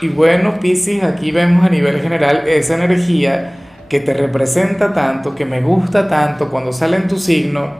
Y bueno, Piscis, aquí vemos a nivel general esa energía que te representa tanto, que me gusta tanto cuando sale en tu signo,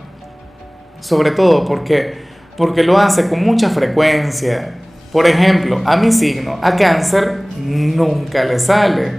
sobre todo porque, porque lo hace con mucha frecuencia. Por ejemplo, a mi signo, a cáncer, nunca le sale,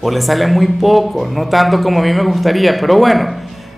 o le sale muy poco, no tanto como a mí me gustaría, pero bueno,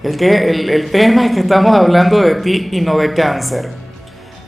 el, que, el, el tema es que estamos hablando de ti y no de cáncer.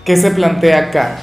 ¿Qué se plantea acá?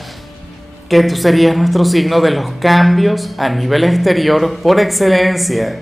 Que tú serías nuestro signo de los cambios a nivel exterior por excelencia.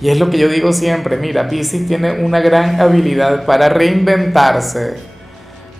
Y es lo que yo digo siempre, mira, Pisces tiene una gran habilidad para reinventarse,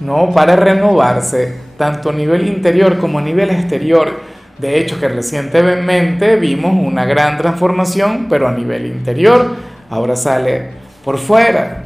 ¿no? Para renovarse, tanto a nivel interior como a nivel exterior. De hecho, que recientemente vimos una gran transformación, pero a nivel interior, ahora sale por fuera.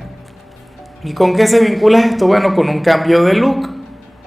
¿Y con qué se vincula esto? Bueno, con un cambio de look,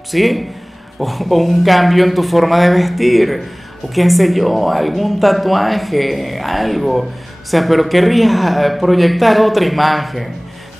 ¿sí? O, un cambio en tu forma de vestir, o qué sé yo, algún tatuaje, algo. O sea, pero querrías proyectar otra imagen,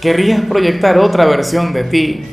querrías proyectar otra versión de ti.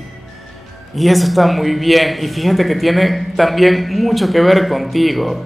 Y eso está muy bien. Y fíjate que tiene también mucho que ver contigo.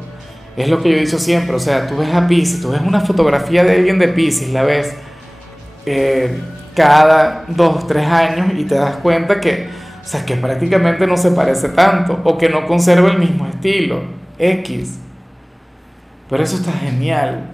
Es lo que yo he dicho siempre. O sea, tú ves a Pisces, tú ves una fotografía de alguien de Pisces, la ves eh, cada dos, tres años y te das cuenta que o sea, que prácticamente no se parece tanto o que no conserva el mismo estilo. X. Pero eso está genial.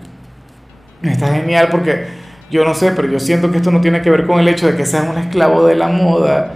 Está genial porque yo no sé, pero yo siento que esto no tiene que ver con el hecho de que seas un esclavo de la moda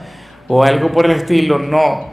o algo por el estilo. No.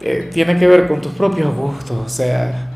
Eh, tiene que ver con tus propios gustos. O sea,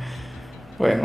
bueno.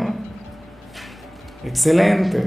Excelente.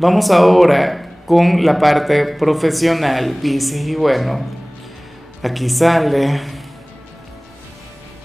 Vamos ahora con la parte profesional, Pisces, y bueno Aquí sale.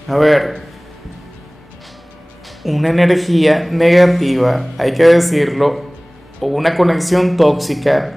A ver. Una energía negativa, hay que decirlo, o una conexión tóxica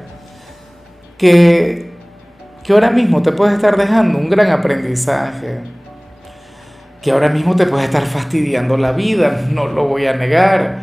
que, que ahora mismo te puede estar dejando un gran aprendizaje, que ahora mismo te puede estar fastidiando la vida, no lo voy a negar,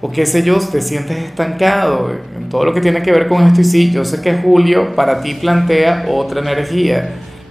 o qué sé yo, te sientes estancado en todo lo que tiene que ver con esto y sí, yo sé que Julio para ti plantea otra energía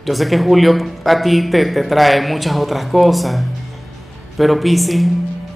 yo sé que Julio a ti te, trae muchas otras cosas, pero Piscis,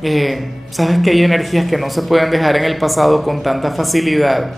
eh, sabes que hay energías que no se pueden dejar en el pasado con tanta facilidad.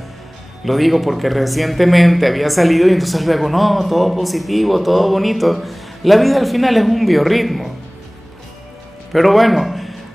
Lo digo porque recientemente había salido y entonces luego, no, todo positivo, todo bonito. La vida al final es un biorritmo. Pero bueno,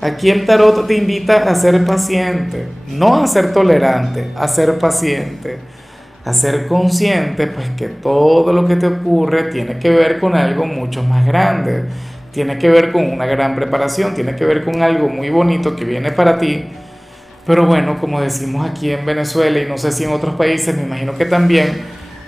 aquí el tarot te invita a ser paciente, no a ser tolerante, a ser paciente a ser consciente pues que todo lo que te ocurre tiene que ver con algo mucho más grande, tiene que ver con una gran preparación, tiene que ver con algo muy bonito que viene para ti. Pero bueno, como decimos aquí en Venezuela y no sé si en otros países, me imagino que también,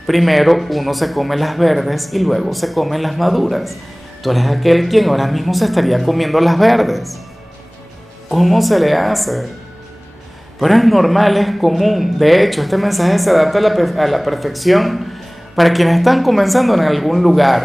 primero uno se come las verdes y luego se comen las maduras. Tú eres aquel quien ahora mismo se estaría comiendo las verdes. ¿Cómo se le hace? Pero es normal, es común. De hecho, este mensaje se adapta a la, a la perfección para quienes están comenzando en algún lugar.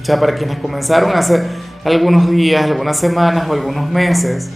O sea, para quienes comenzaron hace algunos días, algunas semanas o algunos meses.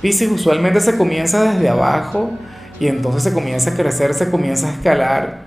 Piscis usualmente se comienza desde abajo y entonces se comienza a crecer, se comienza a escalar.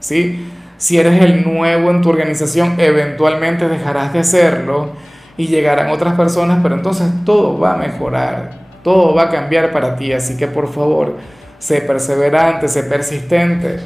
¿sí? Si eres el nuevo en tu organización, eventualmente dejarás de hacerlo y llegarán otras personas, pero entonces todo va a mejorar. Todo va a cambiar para ti, así que por favor, sé perseverante, sé persistente.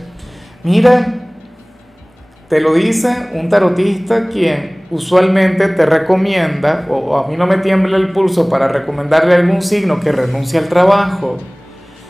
Mira, te lo dice un tarotista quien usualmente te recomienda, o a mí no me tiembla el pulso para recomendarle algún signo que renuncie al trabajo,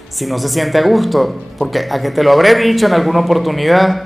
si no se siente a gusto, porque a que te lo habré dicho en alguna oportunidad,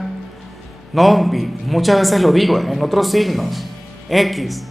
no, muchas veces lo digo en otros signos, X,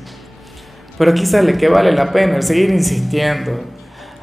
pero quizás le que vale la pena el seguir insistiendo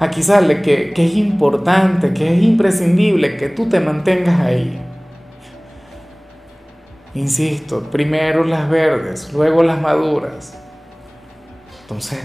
Aquí sale que, es importante, que es imprescindible que tú te mantengas ahí. Insisto, primero las verdes, luego las maduras. Entonces,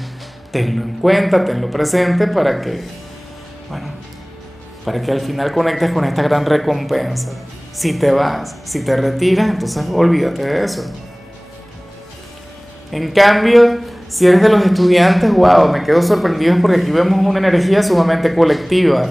tenlo en cuenta, tenlo presente para que, Bueno, para que al final conectes con esta gran recompensa. Si te vas, si te retiras, entonces olvídate de eso. En cambio, si eres de los estudiantes, wow, me quedo sorprendido porque aquí vemos una energía sumamente colectiva.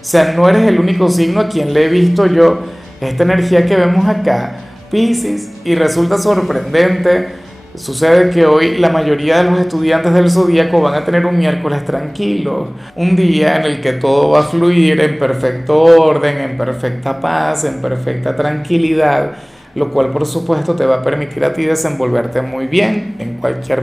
O sea, no eres el único signo a quien le he visto yo esta energía que vemos acá, Pisces, y resulta sorprendente. Sucede que hoy la mayoría de los estudiantes del zodíaco van a tener un miércoles tranquilo, un día en el que todo va a fluir en perfecto orden, en perfecta paz, en perfecta tranquilidad lo cual por supuesto te va a permitir a ti desenvolverte muy bien en cualquier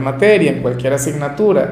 materia, en cualquier asignatura.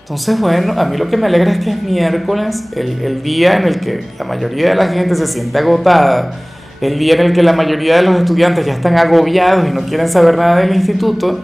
Entonces, bueno, a mí lo que me alegra es que es miércoles, el, el día en el que la mayoría de la gente se siente agotada, el día en el que la mayoría de los estudiantes ya están agobiados y no quieren saber nada del instituto,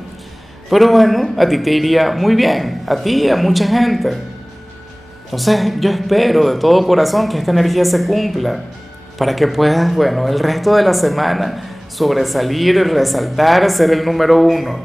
pero bueno, a ti te iría muy bien, a ti y a mucha gente. Entonces yo espero de todo corazón que esta energía se cumpla para que puedas, bueno, el resto de la semana sobresalir, resaltar, ser el número uno.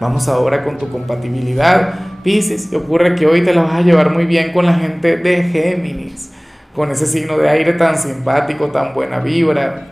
Vamos ahora con tu compatibilidad, Pisces. Y ocurre que hoy te la vas a llevar muy bien con la gente de Géminis, con ese signo de aire tan simpático, tan buena vibra,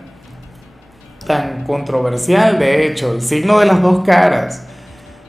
tan controversial, de hecho, el signo de las dos caras.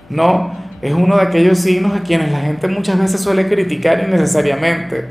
No, es uno de aquellos signos a quienes la gente muchas veces suele criticar innecesariamente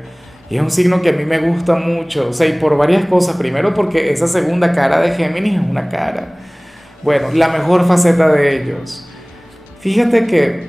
y es un signo que a mí me gusta mucho, o sea, y por varias cosas. Primero porque esa segunda cara de Géminis es una cara. Bueno, la mejor faceta de ellos. Fíjate que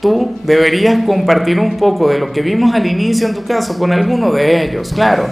tú deberías compartir un poco de lo que vimos al inicio en tu caso con alguno de ellos. Claro,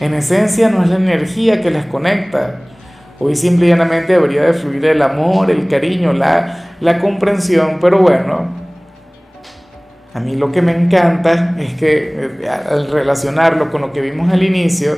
en esencia no es la energía que les conecta. Hoy simplemente debería de fluir el amor, el cariño, la, la comprensión, pero bueno, a mí lo que me encanta es que eh, al relacionarlo con lo que vimos al inicio,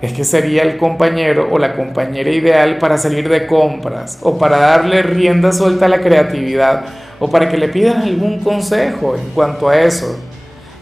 es que sería el compañero o la compañera ideal para salir de compras o para darle rienda suelta a la creatividad o para que le pidas algún consejo en cuanto a eso.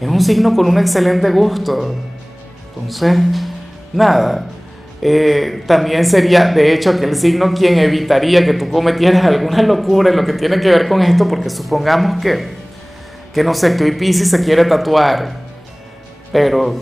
Es un signo con un excelente gusto. Entonces, nada. Eh, también sería, de hecho, aquel signo quien evitaría que tú cometieras alguna locura en lo que tiene que ver con esto, porque supongamos que que no sé, que hoy Pisces se quiere tatuar, pero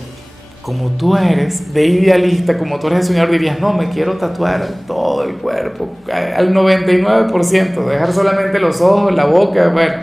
como tú eres de idealista, como tú eres señor, dirías, no, me quiero tatuar todo el cuerpo, al 99%, dejar solamente los ojos, la boca, bueno,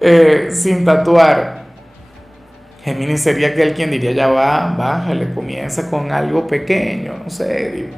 eh, sin tatuar. Géminis sería aquel quien diría, ya va, bájale, comienza con algo pequeño, no sé,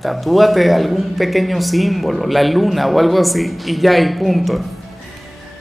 tatúate algún pequeño símbolo, la luna o algo así, y ya, y punto.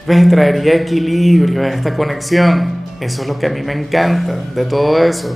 ¿Ves? Traería equilibrio a esta conexión. Eso es lo que a mí me encanta de todo eso.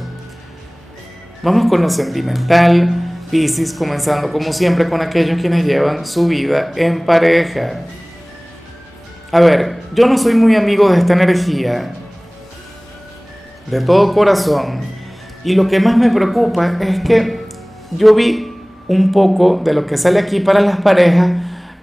Vamos con lo sentimental. Pisces comenzando como siempre con aquellos quienes llevan su vida en pareja. A ver, yo no soy muy amigo de esta energía, de todo corazón, y lo que más me preocupa es que yo vi un poco de lo que sale aquí para las parejas,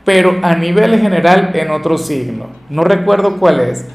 pero a nivel general en otro signo. No recuerdo cuál es,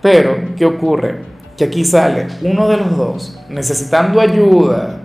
pero ¿qué ocurre? Que aquí sale uno de los dos necesitando ayuda,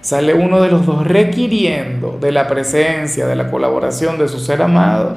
sale uno de los dos requiriendo de la presencia, de la colaboración de su ser amado,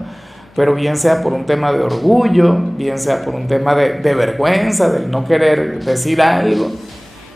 pero bien sea por un tema de orgullo, bien sea por un tema de, de vergüenza, del no querer decir algo,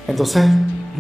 entonces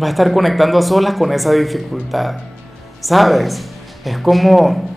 va a estar conectando a solas con esa dificultad, ¿sabes? Es como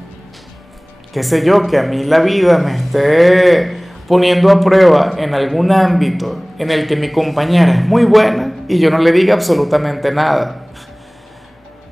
qué sé yo, que a mí la vida me esté poniendo a prueba en algún ámbito en el que mi compañera es muy buena y yo no le diga absolutamente nada.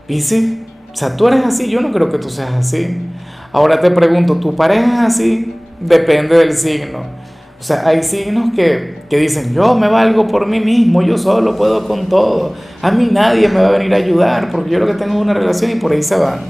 Sí, o sea, tú eres así, yo no creo que tú seas así. Ahora te pregunto, ¿tu pareja es así? Depende del signo. O sea, hay signos que, que dicen, yo me valgo por mí mismo, yo solo puedo con todo. A mí nadie me va a venir a ayudar porque yo lo que tengo es una relación y por ahí se van.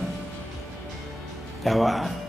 Ya va.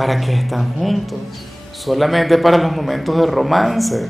¿Para qué están juntos? Solamente para los momentos de romance,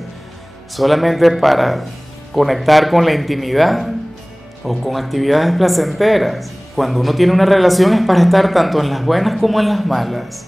solamente para conectar con la intimidad o con actividades placenteras. Cuando uno tiene una relación es para estar tanto en las buenas como en las malas.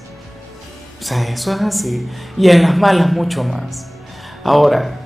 O sea, eso es así. Y en las malas mucho más. Ahora,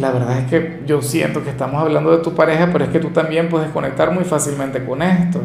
la verdad es que yo siento que estamos hablando de tu pareja, pero es que tú también puedes conectar muy fácilmente con esto.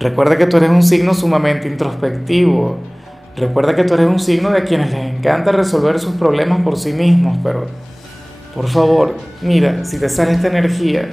Recuerda que tú eres un signo sumamente introspectivo. Recuerda que tú eres un signo de quienes les encanta resolver sus problemas por sí mismos, pero por favor, mira, si te sale esta energía,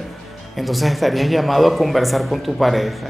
entonces estarías llamado a conversar con tu pareja.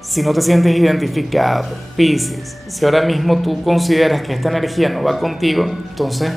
Si no te sientes identificado, Pisces, si ahora mismo tú consideras que esta energía no va contigo, entonces,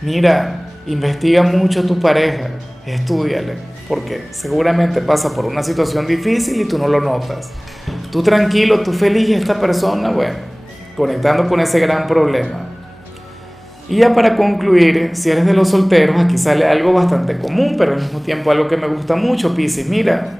mira, investiga mucho a tu pareja, estudiale, porque seguramente pasa por una situación difícil y tú no lo notas. Tú tranquilo, tú feliz y esta persona, bueno, conectando con ese gran problema. Y ya para concluir, si eres de los solteros, aquí sale algo bastante común, pero al mismo tiempo algo que me gusta mucho, Pisces. Mira,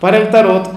para el tarot,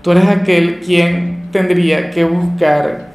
tú eres aquel quien tendría que buscar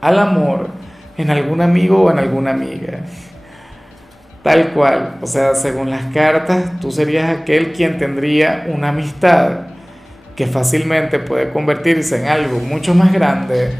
al amor en algún amigo o en alguna amiga. Tal cual, o sea, según las cartas, tú serías aquel quien tendría una amistad que fácilmente puede convertirse en algo mucho más grande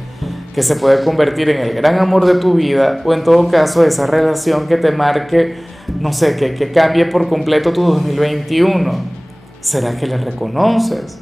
que se puede convertir en el gran amor de tu vida o en todo caso esa relación que te marque, no sé, que, que cambie por completo tu 2021. ¿Será que le reconoces?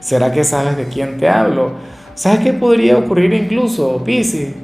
¿Será que sabes de quién te hablo? ¿Sabes qué podría ocurrir incluso, Pisi?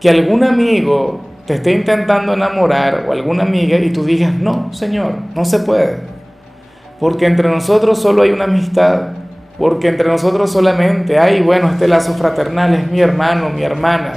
Que algún amigo te esté intentando enamorar o alguna amiga y tú digas, no, señor, no se puede. Porque entre nosotros solo hay una amistad porque entre nosotros solamente hay, bueno, este lazo fraternal es mi hermano, mi hermana.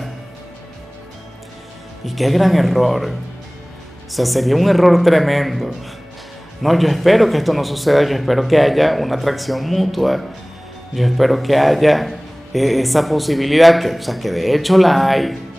Y qué gran error. O sea, sería un error tremendo. No, yo espero que esto no suceda, yo espero que haya una atracción mutua, yo espero que haya eh, esa posibilidad, que, o sea, que de hecho la hay.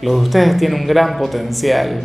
Lo de ustedes tiene un gran potencial.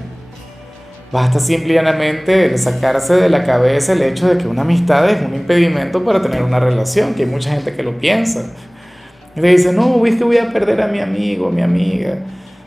Basta simplemente sacarse de la cabeza el hecho de que una amistad es un impedimento para tener una relación, que hay mucha gente que lo piensa. Y le dice, no, es que voy a perder a mi amigo, a mi amiga.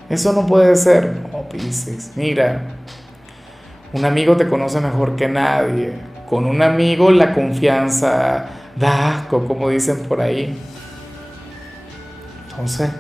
Eso no puede ser. No, Pisces, mira, un amigo te conoce mejor que nadie. Con un amigo la confianza da asco, como dicen por ahí. Entonces,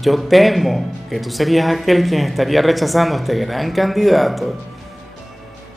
yo temo que tú serías aquel quien estaría rechazando a este gran candidato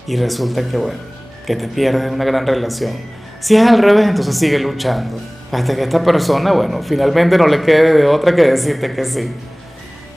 y resulta que, bueno, que te pierdes una gran relación. Si es al revés, entonces sigue luchando. Hasta que esta persona, bueno, finalmente no le quede de otra que decirte que sí.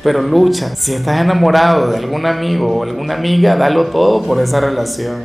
Pero lucha. Si estás enamorado de algún amigo o alguna amiga, dalo todo por esa relación.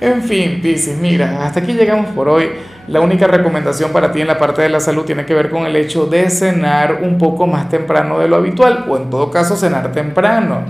En fin, Piscis, mira, hasta aquí llegamos por hoy. La única recomendación para ti en la parte de la salud tiene que ver con el hecho de cenar un poco más temprano de lo habitual o en todo caso cenar temprano.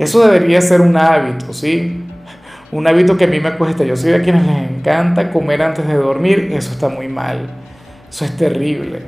Eso debería ser un hábito, ¿sí? Un hábito que a mí me cuesta, yo soy de quienes les encanta comer antes de dormir, eso está muy mal, eso es terrible.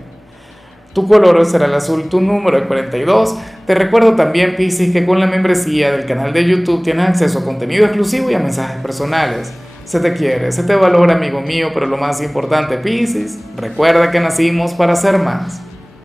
Tu color será el azul, tu número es 42. Te recuerdo también, Piscis, que con la membresía del canal de YouTube tienes acceso a contenido exclusivo y a mensajes personales. Se te quiere, se te valora, amigo mío, pero lo más importante, Piscis, recuerda que nacimos para ser más.